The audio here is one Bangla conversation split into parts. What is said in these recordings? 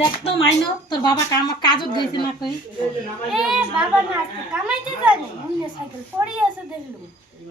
দেখ তো মাইনো তোর বাবা কাম কাজত গেছে না কই? এ বাবা না আজকে কামাইতে জানে বুঝলে সাইকেল পড়েই আছে দেখলুম।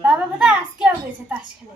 বাবা বোধহয় আজকেও গেছে তাস খেলে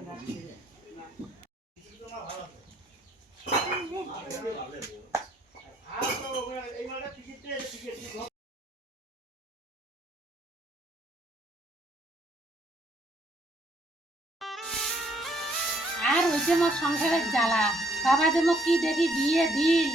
আর হইছে মোর সংসারের জ্বালা বাবা যে মোক কি দেখি বিয়ে দিল।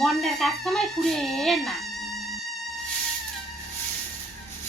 মন্ডের কাজ কামাই ফুরে না।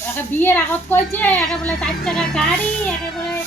একে বিয়ের আগত কইছে, একে বলে চার চাকা গাড়ি, একে বলে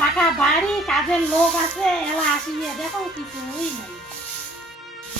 টাকা বাড়ি, কাজের লোক আছে, এলা আসিয়ে দেখো কিছুই নাই।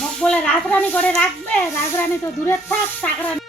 মোক বলে, রাজরানী করে রাখবে, রাজরানী তো দূরে থাক চাকরানি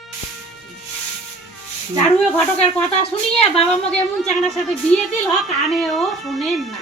চারুয়ে ঘটকের কথা শুনিয়ে বাবা মোক এমন চাকরার সাথে বিয়ে দিল কানেও শুনেন না।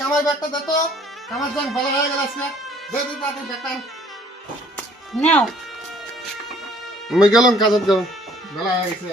কামাই ব্যাগটা দে যান ভালো হয়ে গেল আজকে। তাড়াতাড়ি নাও। আমি গেলাম কাজত গেলাম বেলা হয়ে গেছে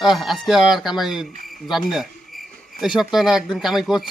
আহ, আজকে আর কামাই যাবি না। এই সপ্তাহে না একদিন কামাই করছ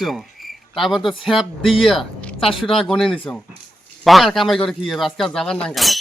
তারপর তো স্যাপ দিয়ে চারশো টাকা গনে নিছ। আর কামাই করে কি হবে? আজকে আর যাবার না কামাই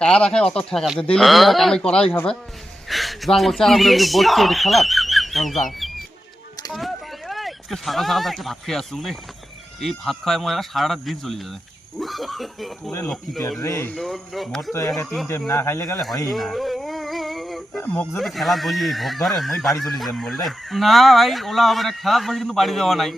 কার রাখে অত ঠেকা যে কামাই করাই হবে। যাং হচ্ছে বসছি ওটি খেলার যাং যাং। আজকে সকাল সকাল একটা ভাত খেয়ে আসুন রে এই ভাত খাওয়ায় মোর একটা সারাটা দিন চলে যাবে। লক্ষ্মী রে? মোর তো একে তিন টাইম না খাইলে গেলে হয়ই না। মোক যদি বলি ভোগ ধরে মই বাড়ি চলে যাম বল রে না ভাই ওলা হবে না কিন্তু বাড়ি যাওয়া নাই।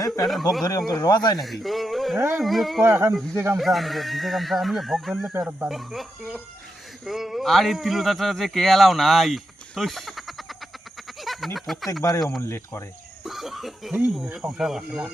এই পেটের ভোগ ধরে অঙ্ক রোয়া যায় নাকি? কয় এখন ভিজে গামছা আনবে ভিজে গামছা আনিয়ে ভোগ ধরলে পেটত বাঁধবে আর এই তিলুদাটা যে কে এলাও নাই? তো উনি প্রত্যেকবারে অমন লেট করে। এই সংসার আছে না।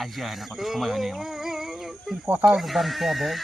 আসি হয় না কত সময় হয়নি আমার। কথাও দান খেয়া দেয়?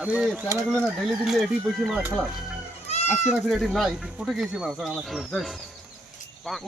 আমি চানাগুলো না ডেলি দিলে এটি বসে মারা খেলাম। আজকে না ফিরে এটি নাই কোটে গেছি মারা চানা খেলে যাই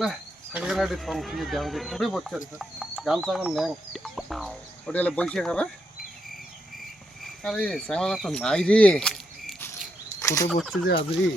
না সেখানে এটি ফর্ম খুঁজে দেওয়া হবে কোটে বসছে আর গামছা এখন ন্যাং ওটা হলে বসে খাবে। আরে চানা তো নাই রে। কোটে বসছে যে আজই।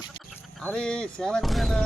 আরে চানাগুলো না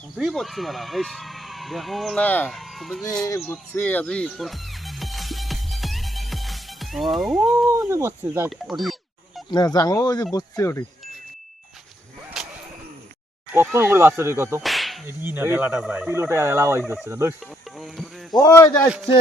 কোটেই বসছে মারা, বেশ। দেখো না কোটে যে বসছে আজই ও যে বসছে যাক ওটি না যাং ও যে বসছে ওটি কখন করে বাচ্চা রে কত বেলাটা যায়। তিলোটা এলাও আসি যাচ্ছে না দোষ। ওই যাচ্ছে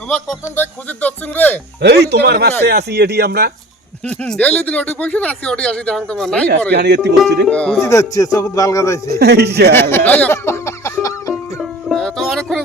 তোমার কখন তাই খুঁজে দচ্ছেন রে? এই তোমার বাসে আসি এটি আমরা। ডেইলি দিন ওটি পয়সা আসি ওটি আসি দেখুন তোমার নাই পরে। আজকে হানি বলছি রে খুঁজি যাচ্ছে সব বালগা যাইছে যাই হোক। আহ,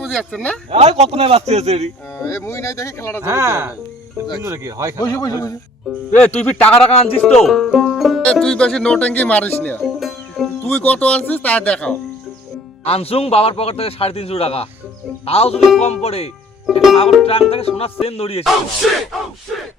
বুঝে যাচ্ছেন না? আর কত নাই বাচ্চা আছে রে আহ, মুই নাই দেখে খেলাটা হ্যাঁ। হয় তুই ফির টাকা টাকা আনছিস তো? এ, তুই বেশি নোটেঙ্গি মারিস না তুই কত আনছিস তা দেখাও। আনসুং বাবার পকেট থেকে সাড়ে তিনশো টাকা। তাও যদি কম পড়ে থেকে সোনার সেন দড়িয়েছে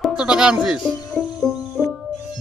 কত টাকা আনছিস?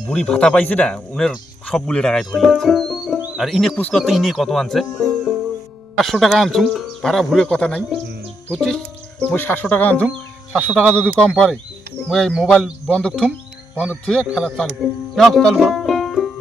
বুড়ি ভাতা পাইছে না উনের সবগুলো টাকায় ধরে যাচ্ছে আর ইনে পুষ করতে ইনে কত আনছে? সাতশো টাকা আনছুম ভাড়া ভুলে কথা নাই। বুঝছিস? মই সাতশো টাকা আনছুম সাতশো টাকা যদি কম পড়ে মই এই মোবাইল বন্ধক থুম বন্ধক থুয়ে খেলা চালু যাও চালু করো।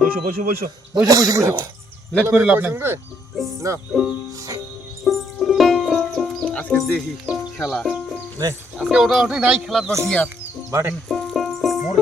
বসো বসো বসো। বসো বসো বসো। লেট করে লাভ নাই না। আজকে দেখি খেলা। নে। আজকে ওটা ওটাই নাই খেলার বসি আর। বাটে। মোর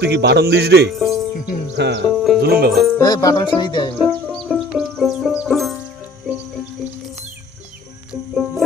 তুই কি বাটন দিস রে? হ্যাঁ জুলুম বাবা এই বাটন সেই দেয়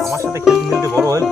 আমার সাথে খেলতে খেলতে বড় হয়।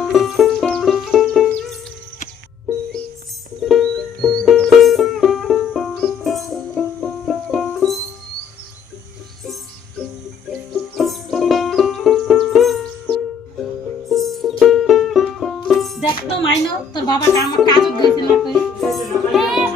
দেখ তো মাইনো তোর বাবা আমার কাজ দিয়েছিল তুই।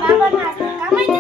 বাবা না কামাইতে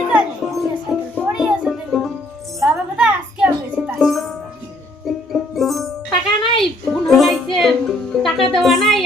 নাই ফোন নাই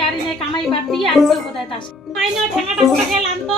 কামাই বাদ দিয়ে আজকে কোথায় ঠেঙাটা কোথায় গেলাম তো।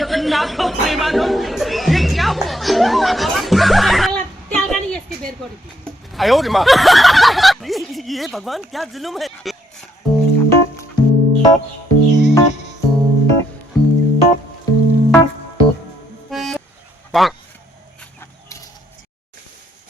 জগন্নাথ প্রেমানো এ কি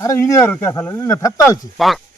আরে ইনি আর কে ফেলে? ইনি ফেত্তা হয়েছে।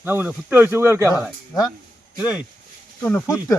না উনি ফুটতে ওই আর কে ফেলায়? হ্যাঁ এই তো না ফুটতে?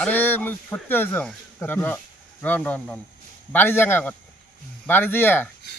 আরে মুই হয়েছ। রন রন রন। বাড়ি যাং আগত। বাড়ি দিয়া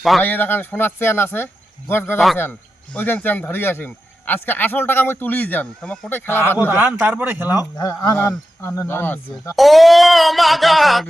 ভাই দেখান সোনার চেন আছে গজ গজা চেন। ওই চেন চেন ধরি আসিম। আজকে আসল টাকা মই তুলি যাম তোমার কোটে খেলা আন তারপরে খেলাও। হ্যাঁ আন আন আন আন আচ্ছা।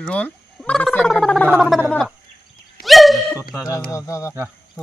রোল দাও, দাও, দাও। তো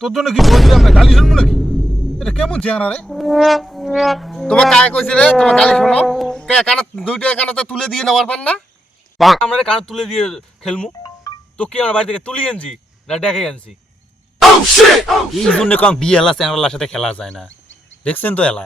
তার জন্য কি বলছি আমরা গালি শুনব নাকি? এটা কেমন চেহারা রে? তোমার কায় কইছে রে তোমার গালি শোনো। কে কানা দুইটা কানাতে তুলে দিয়ে নেওয়ার পার না? আমরা কান তুলে দিয়ে খেলমু। তো কি আমরা বাড়ি থেকে তুলি আনছি না ডেকে আনছি। এই জন্য কম বিয়ে এলা চ্যাংড়ালার সাথে খেলা যায় না। দেখছেন তো এলা?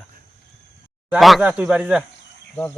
যা যা তুই বাড়ি যা।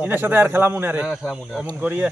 ইনের সাথে আর খেলা মনে রে। খেলা মনে অমন করিয়ে।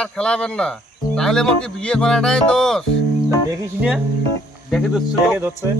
আর খেলাবেন না। তাহলে মোর কি বিয়ে করাটাই দোষ। দেখিস নিয়ে দেখে তো। দেখে ধরছে।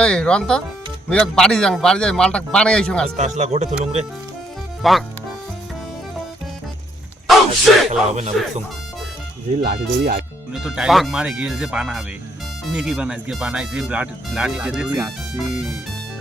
এই রন্ত মিরাজ বাড়ি যাং বাড়ি যাই মালটা বানাই আইছো আজকে। তাসলা ঘটে তুলুম রে। পাক খেলা হবে না বুঝছ। যে লাঠি ধরি আছে উনি তো ডাইরেক্ট মারে গিয়ে যে বানাবে। উনি কি বানাইছে গিয়ে বানাই যে লাঠি লাঠি যে দেখছি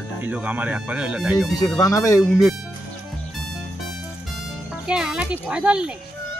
ডাইলগ আমার একবারে হইল এই ডাইলগ কিসের বানাবে? উনি কে আলা কি ভয় ধরলে?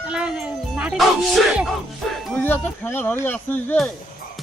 দিয়ে উঠে তুই যে একটা ঠেঙা ধরি আসছিস রে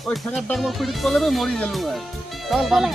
ওই ঠেঙার ডাক পিড়িত করলে মরি গেল চল বাড়ি